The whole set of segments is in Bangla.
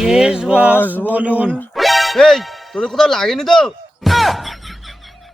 ইয়েস বস বলুন। এই তোদের কোথাও লাগেনি তো?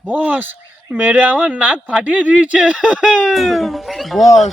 বস মেরে আমার নাক ফাটিয়ে দিয়েছে। বস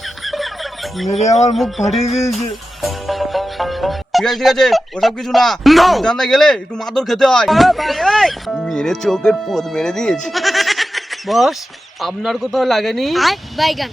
মেরে আমার মুখ ফাটিয়ে দিয়েছে। ঠিক আছে ঠিক আছে ওসব কিছু না। ধান্দা গেলে একটু মাদর খেতে হয়। মেরে চোখের পোদ মেরে দিয়েছে। বস আপনার কোথাও লাগেনি? বাইগান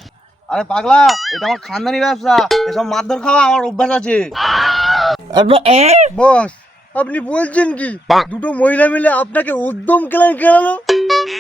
আরে পাগলা এটা আমার খানদানি ব্যবসা। এসব মারধর খাওয়া আমার অভ্যাস আছে। বস আপনি বলছেন কি? দুটো মহিলা মিলে আপনাকে উদ্যম কেলান কেলালো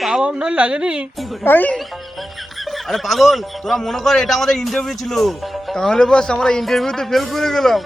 তাও আপনার লাগেনি? আরে পাগল তোরা মনে কর এটা আমাদের ইন্টারভিউ ছিল। তাহলে বস আমরা ইন্টারভিউতে ফেল করে গেলাম।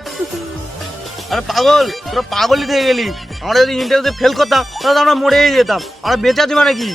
আরে পাগল তোরা পাগলই থেকে গেলি। আমরা যদি ইন্টারভিউতে ফেল করতাম তাহলে তো আমরা মরেই যেতাম। আমরা বেঁচে আছি মানে কি?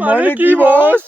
মানে কি বস?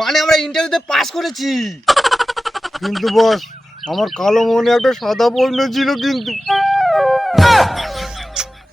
মানে আমরা ইন্টারভিউতে পাস করেছি। কিন্তু বস আমার কালো মনে একটা সাদা প্রশ্ন ছিল কিন্তু।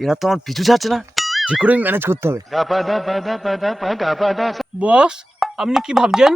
এরা তো আমার পিছু ছাড়ছে না যে করে ম্যানেজ করতে হবে। বস আপনি কি ভাবছেন?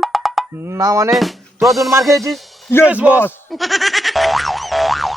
না মানে তোরা তোর মার খেয়েছিস? Yes boss.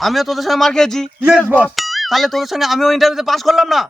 আমিও তোদের সঙ্গে মার খেয়েছি। Yes boss. তাহলে তোদের সঙ্গে আমিও ইন্টারভিউতে পাস করলাম না।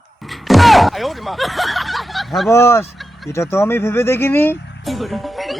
হ্যাঁ বস, এটা তো আমি ভেবে দেখিনি।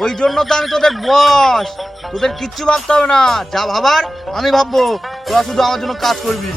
ওই জন্য তো আমি তোদের বস। তোদের কিচ্ছু ভাবতে হবে না। যা ভাবার, আমি ভাববো। তোরা শুধু আমার জন্য কাজ করবি।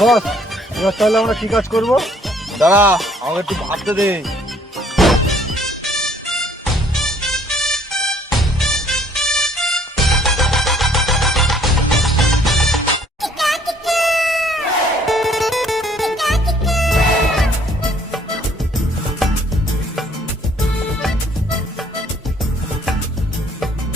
বস, এবার তাহলে আমরা কি কাজ করব? দাঁড়া, আমাকে একটু ভাবতে দে।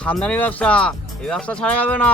খানদানি ব্যবসা এই ব্যবসা ছাড়া যাবে না।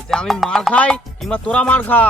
এতে আমি মার খাই কিংবা তোরা মার খা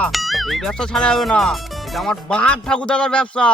এই ব্যবসা ছাড়া যাবে না। এটা আমার বাহার ঠাকুর দাদার ব্যবসা।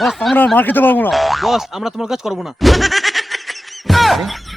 বস আমরা মার খেতে পারব না। বস আমরা তোমার কাজ করব না।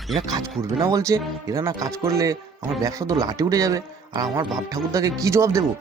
এরা কাজ করবে না বলছে। এরা না কাজ করলে আমার ব্যবসা তো লাটে উঠে যাবে। আর আমার বাপ ঠাকুরদাকে কি জবাব দেবো?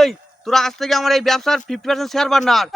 এই তোরা আজ থেকে আমার এই ব্যবসার ফিফটি পার্সেন্ট শেয়ার পার্টনার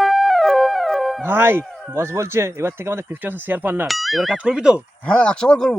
ভাই বস বলছে এবার থেকে আমাদের ফিফটি পার্সেন্ট শেয়ার পার্টনার এবার কাজ করবি তো? হ্যাঁ একশো বার করব।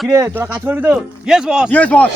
কিরে তোরা কাজ করবি তো? ইয়েস বস ইয়েস বস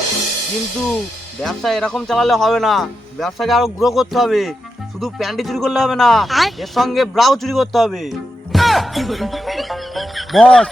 কিন্তু ব্যবসা এরকম চালালে হবে না। ব্যবসাকে আরও গ্রো করতে হবে। শুধু প্যান্টি চুরি করলে হবে না এর সঙ্গে ব্রাউ চুরি করতে হবে। বস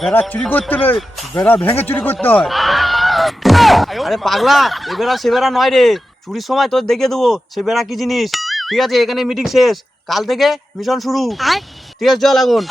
বেড়া চুরি করতে নয় বেড়া ভেঙে চুরি করতে হয়। আরে পাগলা এ বেড়া সে বেড়া নয় রে। চুরির সময় তোর দেখিয়ে দেবো সে বেড়া কি জিনিস? ঠিক আছে এখানে মিটিং শেষ। কাল থেকে মিশন শুরু। ঠিক আছে চল আগুন.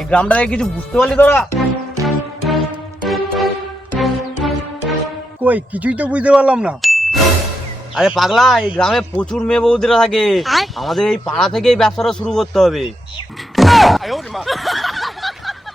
এই গ্রামটাকে কিছু বুঝতে পারলি তোরা? কই? কিছুই তো বুঝতে পারলাম না। আরে পাগলা এই গ্রামে প্রচুর মেয়ে বৌদিরা থাকে। আমাদের এই পাড়া থেকেই ব্যবসাটা শুরু করতে হবে।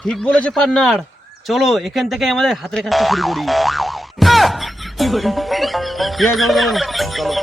ঠিক বলেছে পার্টনার চলো এখান থেকে আমাদের হাতের কাজটা শুরু করি। ঠিক আছে চলো চলো চলো।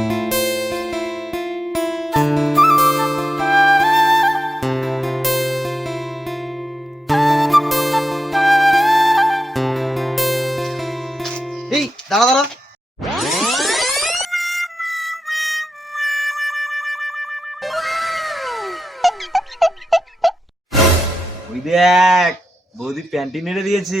বৌদি প্যান্টি নেড়ে দিয়েছে।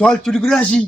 চল চুরি করে আসি।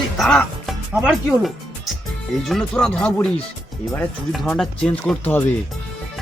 এই দাঁড়া আবার কি হলো? এই জন্য তোরা ধরা পড়িস। এবারে চুরির ধরনটা চেঞ্জ করতে হবে।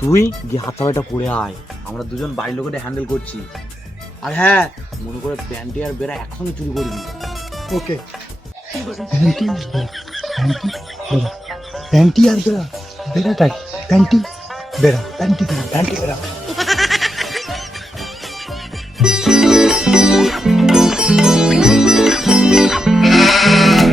তুই গিয়ে হাত পাটা করে আয়। আমরা দুজন বাড়ির লোকেদের হ্যান্ডেল করছি। আর হ্যাঁ মনে করে প্যান্টি আর বেড়া একসঙ্গে চুরি করবি। ওকে। প্যান্টি আর বেড়া। বেড়াটাই। প্যান্টি বেড়া প্যান্টি বেড়া প্যান্টি বেড়া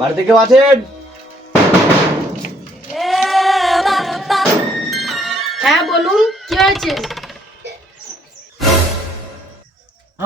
বাড়িতে কেউ আছেন?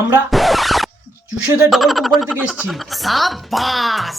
আমরা চুষেদের ডবল কোম্পানি থেকে এসেছি। সাবাস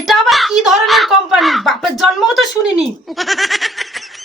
এটা আবার কি ধরনের কোম্পানি বাপের জন্মও তো শুনিনি।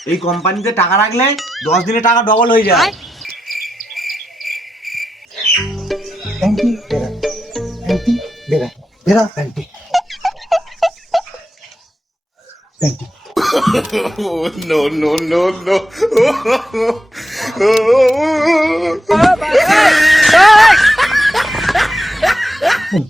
এই কোম্পানিতে টাকা রাখলে দশ দিনে টাকা ডবল হয়ে যায়। প্যান্টি বেড়া। প্যান্টি বেড়া। বেড়া প্যান্টি প্যান্টি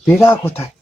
বেড়া কোথায়?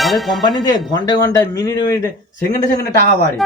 আমাদের কোম্পানিতে ঘন্টায় ঘন্টায় মিনিটে মিনিটে সেকেন্ডে সেকেন্ডে টাকা বাড়ে।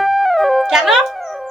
কেন?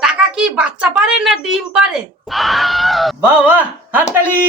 টাকা কি বাচ্চা পারে না ডিম পারে? বাহ বাহ হাততালি।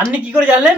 আপনি কি করে জানলেন?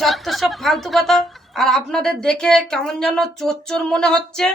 যত সব ফালতু কথা আর আপনাদের দেখে কেমন যেন চোর চোর মনে হচ্ছে।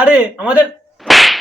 আরে আমাদের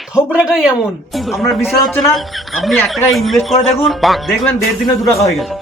থোবড়াটাই এমন। আপনার বিশ্বাস হচ্ছে না? আপনি এক টাকা ইনভেস্ট করে দেখুন দেখবেন দেড় দিনে দু টাকা হয়ে গেছে।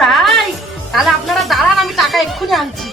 তাই? তাহলে আপনারা দাঁড়ান আমি টাকা এক্ষুনি আনছি।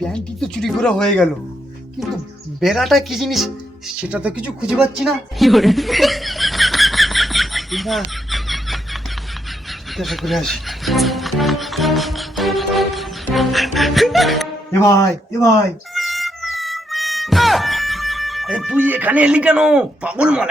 প্যান্টি তো চুরি করা হয়ে গেল। কিন্তু বেড়াটা কি জিনিস সেটা তো কিছু খুঁজে পাচ্ছি না। না, জিজ্ঞাসা করে আসি এ ভাই এ ভাই। আরে তুই এখানে এলি কেন? পাগল মাল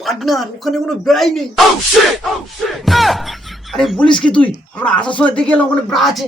পার্টনার ওখানে কোনো বেড়াই নেই। আরে বলিস কি তুই? আমরা আসার সময় দেখে এলাম ওখানে ব্রা আছে।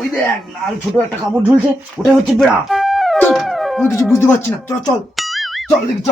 ওই দেখ লাল ছোট একটা কাপড় ঝুলছে ওটাই হচ্ছে বেড়া। আমি কিছু বুঝতে পারছি না। চল চল। চল দেখি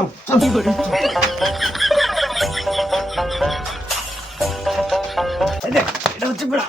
এটা হচ্ছে বেড়া।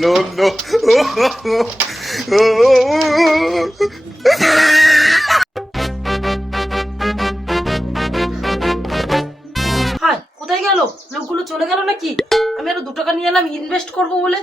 ধর, ধর। হ্যাঁ কোথায় গেল? লোকগুলো চলে গেল নাকি? আমি আরও দু টাকা নিয়ে এলাম ইনভেস্ট করব বলে।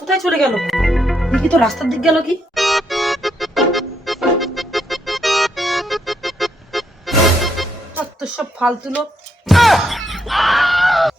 কোথায় চলে গেল? দেখি তো রাস্তার দিক গেল কি? যত সব ফালতু লোক।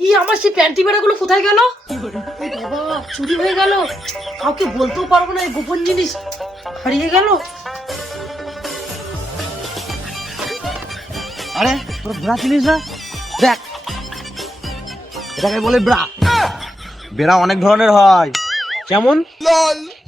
ই আমার সেই প্যান্টি বেড়াগুলো কোথায় গেল? বাবা চুরি হয়ে গেল। কাউকে বলতেও পারব না এই গোপন জিনিস। হারিয়ে গেল। আরে তোর ব্রা চিনিস না? দেখ। এটাকে বলে ব্রা। বেড়া অনেক ধরনের হয়। যেমন?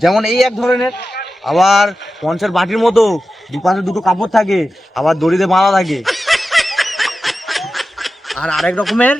যেমন এই এক ধরনের। আবার পঞ্চের বাটির মতো দুপাশে দুটো কাপড় থাকে আবার দড়িতে বাঁধা থাকে। আর আরেক রকমের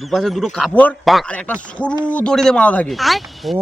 দুপাশে দুটো কাপড় আর একটা সরু দড়িতে মারা থাকে। ও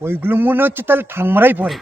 ওইগুলো মনে হচ্ছে তাহলে ঠাংমারাই পরে।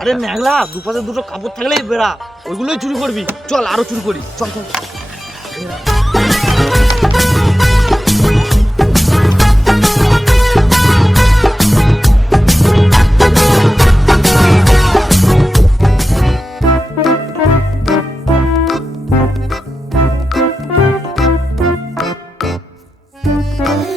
আরে মেঘলা দুপাশে দুটো কাপড় থাকলেই বেড়া। ওইগুলোই চুরি করবি। চল আরও চুরি করি। চল চল।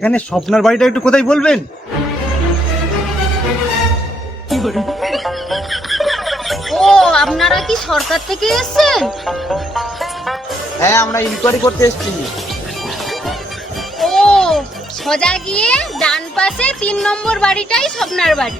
এখানে স্বপ্নার বাড়িটা একটু কোথায় বলবেন? ও আপনারা কি সরকার থেকে এসেছেন? হ্যাঁ আমরা ইনকোয়ারি করতে এসেছি। ও সোজা গিয়ে ডান পাশে তিন নম্বর বাড়িটাই স্বপ্নার বাড়ি।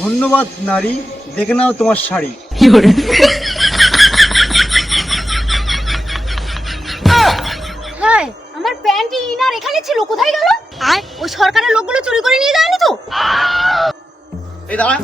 ধন্যবাদ নারী। দেখে নাও তোমার শাড়ি। ইনার কোথায় গেল? আর ওই সরকারের লোকগুলো চুরি করে নিয়ে যায়নি তো। এই দাঁড়া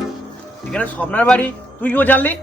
এখানে স্বপ্নার বাড়ি তুই কেউ জানলি?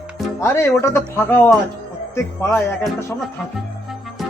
আরে ওটা তো ফাঁকা আওয়াজ। প্রত্যেক পাড়ায় এক একটা স্বপ্ন থাকে।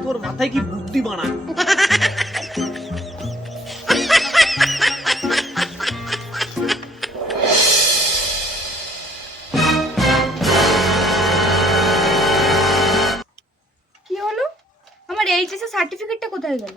তোর মাথায় কি বুদ্ধি বানায়? কি হলো? আমার এইচএস এর সার্টিফিকেটটা কোথায় গেল?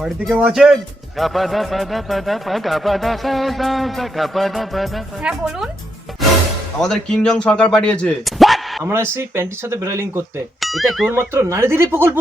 বাড়িতে কেউ আছেন? হ্যাঁ বলুন। আমাদের কিংজং সরকার পাঠিয়েছে। আমরা এসেছি প্যান্টির সাথে ব্রেলিং করতে। এটা কেবলমাত্র নারীদেরই প্রকল্প।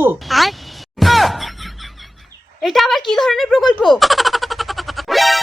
এটা আবার কি ধরনের প্রকল্প?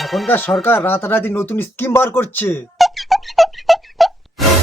এখনকার সরকার রাতারাতি নতুন স্কিম বার করছে।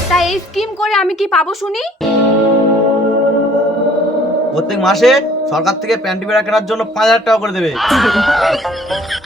তা এই স্কিম করে আমি কি পাবো শুনি? প্রত্যেক মাসে সরকার থেকে প্যান্টি বেড়া কেনার জন্য পাঁচ হাজার টাকা করে দেবে।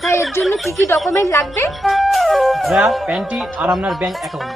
তা এর জন্য কি কি ডকুমেন্ট লাগবে? ব্রা প্যান্টি আর আপনার ব্যাংক অ্যাকাউন্ট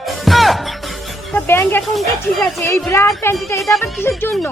তা ব্যাংক অ্যাকাউন্টটা ঠিক আছে এই ব্রা আর প্যান্টিটা এটা আবার কিসের জন্য?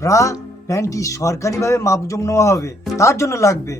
ব্রা প্যান্টটি সরকারিভাবে মাপজম নেওয়া হবে তার জন্য লাগবে।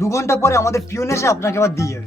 দু ঘণ্টা পরে আমাদের পিওন এসে আপনাকে আবার দিয়ে যাবে।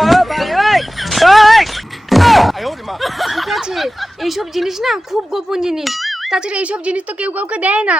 এইসব জিনিস না খুব গোপন জিনিস। তাছাড়া এইসব জিনিস তো কেউ কাউকে দেয় না।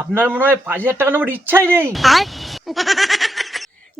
আপনার মনে হয় পাঁচ হাজার টাকা নেওয়ার ইচ্ছাই নেই?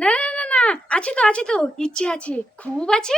না না না না আছে তো আছে তো ইচ্ছে আছে খুব আছে।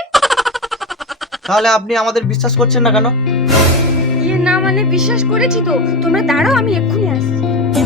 তাহলে আপনি আমাদের বিশ্বাস করছেন না কেন? ইয়ে না মানে বিশ্বাস করেছি তো তোমরা দাঁড়াও আমি এক্ষুনি আসছি। এই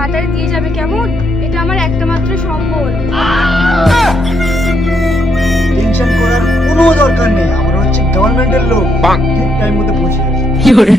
তাড়াতাড়ি দিয়ে যাবে কেমন? এটা আমার একটা মাত্র সম্বল। টেনশন করার কোনো দরকার নেই আমরা হচ্ছে গভর্নমেন্টের লোক। ঠিক টাইম মতো পৌঁছে যাবে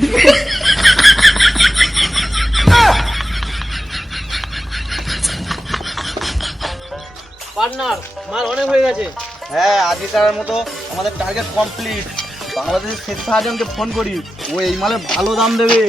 পার্টনার মাল অনেক হয়ে গেছে। হ্যাঁ আজকের মতো আমাদের টার্গেট কমপ্লিট বাংলাদেশের শেখ শাহজাহানকে ফোন করি ও এই মালের ভালো দাম দেবে।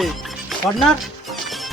পার্টনার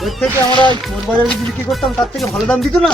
ওর থেকে আমরা চোর বাজারে যদি বিক্রি করতাম তার থেকে ভালো দাম দিত না?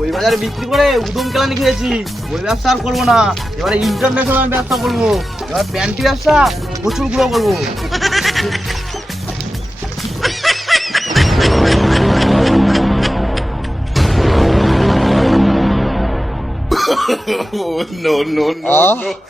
ওই বাজারে বিক্রি করে উদম কেলানি খেয়েছি। ওই ব্যবসা আর করব না। এবারে ইন্টারন্যাশনাল ব্যবসা করব। এবার প্যান্টি ব্যবসা প্রচুরগুলো করব।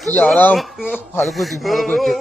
কি আরাম। ভালো করছি ভালো করছি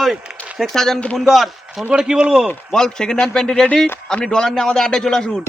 ওই শেখ শাহজাহানকে ফোন কর। ফোন করে কি বলব? বল সেকেন্ড হ্যান্ড প্যান্টি রেডি আপনি ডলার নিয়ে আমাদের আড্ডায় চলে আসুন।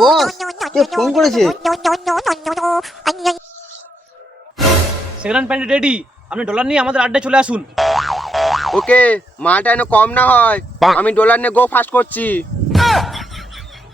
বস কে ফোন করেছে? সেকেন্ড প্যান্টি রেডি আপনি ডলার নিয়ে আমাদের আড্ডায় চলে আসুন। ওকে মালটা যেন কম না হয়। আমি ডলার নিয়ে গো ফাস্ট করছি।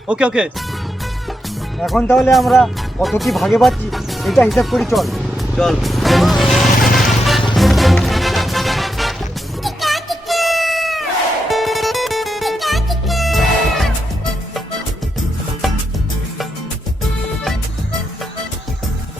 ওকে ওকে এখন তাহলে আমরা কত কি ভাগে পাচ্ছি এটা হিসাব করি চল। চল।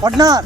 পার্টনার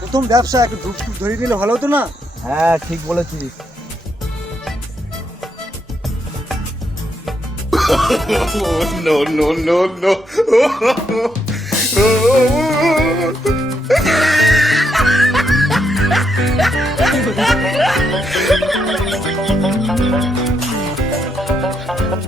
প্রথম ব্যবসা একটু ধূপ ধরিয়ে নিলে ভালো হতো না? হ্যাঁ ঠিক বলেছিস।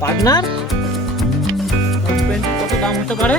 পার্টনার? দাম হতে পারে?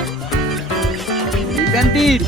এই প্যান্টির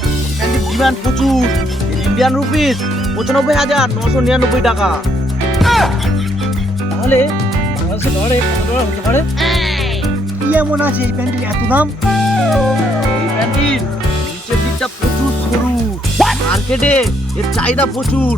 ডিমান্ড প্রচুর। ইন্ডিয়ান রুপিস পঁচানব্বই হাজার নশো নিরানব্বই টাকা। তাহলে বাংলাদেশের কত ডলার হতে পারে? কি এমন আছে এই প্যান্টের এত দাম? এই প্যান্টির নিচের দিকটা প্রচুর সরু। মার্কেটে এর চাহিদা প্রচুর।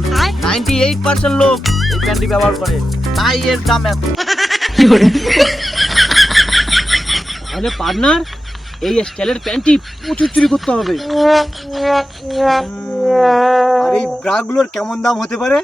নাইনটি এইট পার্সেন্ট লোক এই প্যান্টটি ব্যবহার করে। তাই এর দাম এত। তাহলে পার্টনার এই স্টাইলের প্যান্টটি প্রচুর চুরি করতে হবে। আর এই ব্রাগুলোর কেমন দাম হতে পারে?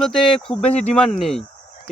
এইগুলোতে খুব বেশি ডিমান্ড নেই।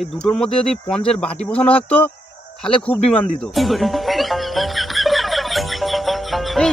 এই দুটোর মধ্যে যদি পঞ্চের বাটি বসানো থাকতো তাহলে খুব ডিমান্ড দিত। এই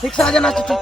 ঠিক সাহায্য আসছে চুপ।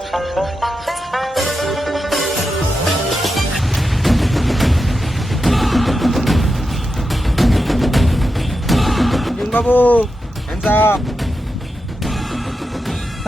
বাবু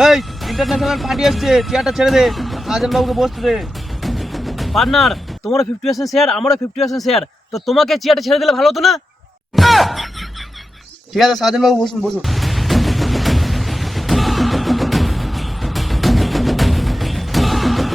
এই ইন্টারন্যাশনাল পার্টি আসছে চেয়ারটা ছেড়ে দে সাহায্য বাবুকে বসতে দে। পার্টনার তোমারও ফিফটি পার্সেন্ট শেয়ার আমারও ফিফটি পার্সেন্ট শেয়ার তো তোমাকে চেয়ারটা ছেড়ে দিলে ভালো হতো না? ঠিক আছে বাবু বসুন বসুন।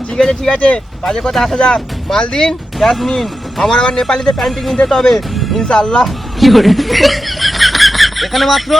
ঠিক আছে ঠিক আছে বাজে কথা আসা যাক। মাল দিন ক্যাশ নিন আমার আবার নেপালিতে প্যান্টি কিনতে হবে ইনশাআল্লাহ। এখানে মাত্র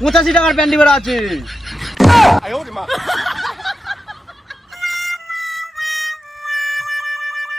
পঁচাশি টাকার প্যান্টি বেড়া আছে।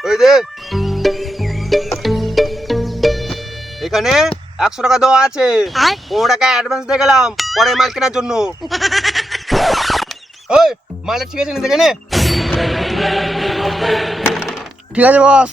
ওই দে এখানে একশো টাকা দেওয়া আছে। পনেরো টাকা অ্যাডভান্স দিয়ে গেলাম পরে মাল কেনার জন্য। ওই মালটা ঠিক আছে নিতে কেনে ঠিক আছে বস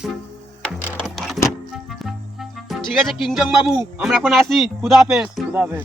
ঠিক আছে কিংজং বাবু আমরা এখন আসি। খুদা হাফেজ। খুদা হাফেজ।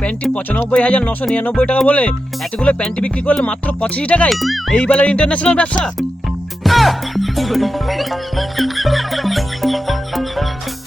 প্যান্টি পঁচানব্বই হাজার নশো নিরানব্বই টাকা বলে, এতগুলো প্যান্টি বিক্রি করলে মাত্র পঁচাশি টাকায়? এই বেলার ইন্টারন্যাশনাল ব্যবসা?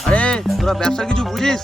আরে, তোরা ব্যবসার কিছু বুঝিস?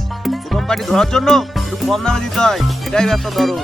প্রথম পার্টি ধরার জন্য একটু কম দামে দিতে হয়, এটাই ব্যবসা ধরো।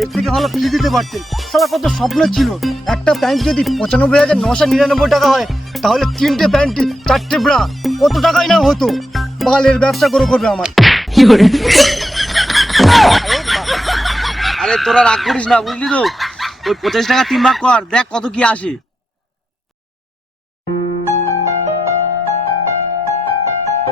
এর থেকে ভালো ফ্রি দিতে পারতেন। সবার কত স্বপ্ন ছিল। একটা প্যান্ট যদি পঁচানব্বই হাজার নশো নিরানব্বই টাকা হয়, তাহলে তিনটে প্যান্ট, চারটে ব্রা, কত টাকাই না হতো? বালের ব্যবসা করে করবে আমার। আরে, তোরা রাগ করিস না, বুঝলি তো? ওই পঁচিশ টাকা তিন ভাগ কর, দেখ কত কি আসে।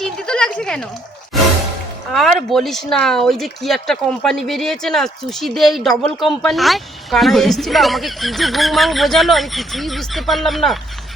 চিন্তিত লাগছে কেন? আর বলিস না ওই যে কি একটা কোম্পানি বেরিয়েছে না সুশি দে ডবল কোম্পানি কারা এসেছিল আমাকে কি যে ভুংমাং বোঝালো আমি কিছুই বুঝতে পারলাম না।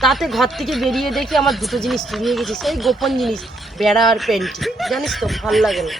তাতে ঘর থেকে বেরিয়ে দেখি আমার দুটো জিনিস চুরি হয়ে গেছে সেই গোপন জিনিস বেড়া আর প্যান্টি। জানিস তো ভালো লাগে না।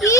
কি?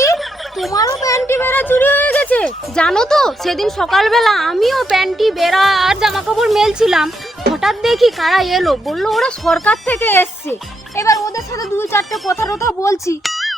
তোমারও প্যান্টি বেড়া চুরি হয়ে গেছে। জানো তো সেদিন সকালবেলা আমিও প্যান্টি বেড়া আর জামা কাপড় মেলছিলাম। হঠাৎ দেখি কারা এলো বলল ওরা সরকার থেকে এসছে। এবার ওদের সাথে দুই চারটে কথা টথা বলছি।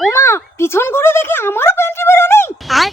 ওমা পিছন করে দেখি আমারও প্যান্টি বেড়া নেই। আর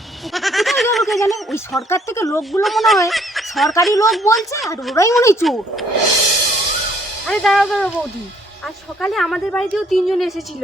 কে জানে? ওই সরকার থেকে লোকগুলো মনে হয় সরকারি লোক বলছে আর ওরাই মনে হয় চোর। আরে দাঁড়াও দাঁড়াও বৌদি। আজ সকালে আমাদের বাড়িতেও তিনজন এসেছিল।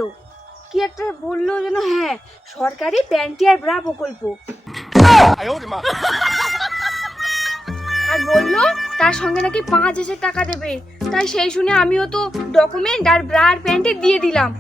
কি একটা বলল যেন হ্যাঁ সরকারি প্যান্টি আর ব্রা প্রকল্প। আর বলল, তার সঙ্গে নাকি পাঁচ হাজার টাকা দেবে। তাই সেই শুনে আমিও তো ডকুমেন্ট আর ব্রা আর প্যান্টে দিয়ে দিলাম।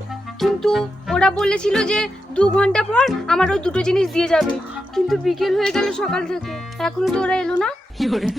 কিন্তু ওরা বলেছিল যে দু ঘণ্টা পর আমার ওই দুটো জিনিস দিয়ে যাবে। কিন্তু বিকেল হয়ে গেল সকাল থেকে। এখনও তো ওরা এলো না।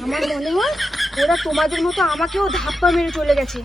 আমার মনে হয় ওরা তোমাদের মতো আমাকেও ধাপ্পা মেরে চলে গেছে।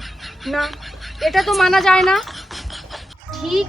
না, এটা তো মানা যায় না। ঠিক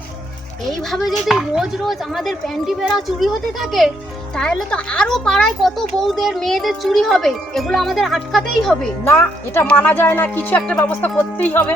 এইভাবে যদি রোজ রোজ আমাদের প্যান্টি বেড়া চুরি হতে থাকে তাহলে তো আরও পাড়ায় কত বউদের মেয়েদের চুরি হবে? এগুলো আমাদের আটকাতেই হবে। না এটা মানা যায় না কিছু একটা ব্যবস্থা করতেই হবে।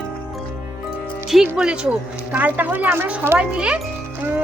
ঠিক বলেছ। কাল তাহলে আমরা সবাই মিলে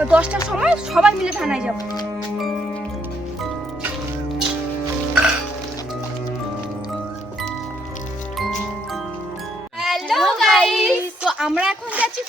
দশটার সময় সবাই মিলে থানায় যাব।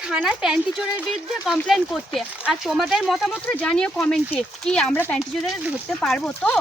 থানায় প্যান্টি চোরের বিরুদ্ধে কমপ্লেন করতে। আর তোমাদের মতামতটা জানিও কমেন্টে কি আমরা প্যান্টি চোরের ধরতে পারব তো?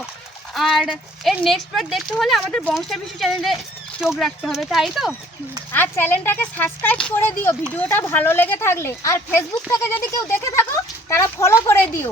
আর এর নেক্সট পার্ট দেখতে হলে আমাদের বংশা বিশু চ্যানেলে চোখ রাখতে হবে তাই তো? আর চ্যানেলটাকে সাবস্ক্রাইব করে দিও ভিডিওটা ভালো লেগে থাকলে। আর ফেসবুক থেকে যদি কেউ দেখে থাকো তারা ফলো করে দিও।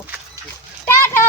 টাটা!